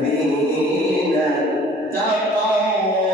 فيها نزلا